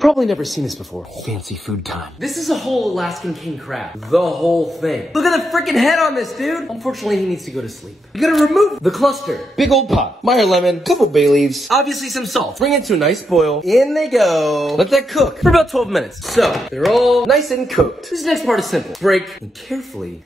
probably never seen this before. Fancy food time. This is a whole Alaskan king crab. The whole thing. Look at the freaking head on this, dude. Unfortunately, he needs to go to sleep. You gotta remove the cluster. Big old pot. Meyer lemon, couple bay leaves. Obviously some salt. Bring it to a nice boil. In they go. Let that cook. For about 12 minutes. So, they're all Nice and cooked. This next part is simple. Break and carefully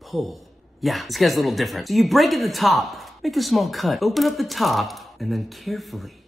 pull. Yeah, this guy's a little different. So you break at the top, make a small cut, open up the top, and then carefully.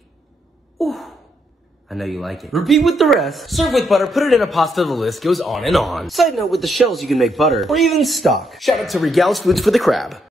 Ooh. I know you like it. Repeat with the rest. Serve with butter, put it in a pasta, the list goes on and on. Side note, with the shells you can make butter or even stock. Shout out to Regalis Foods for the crab.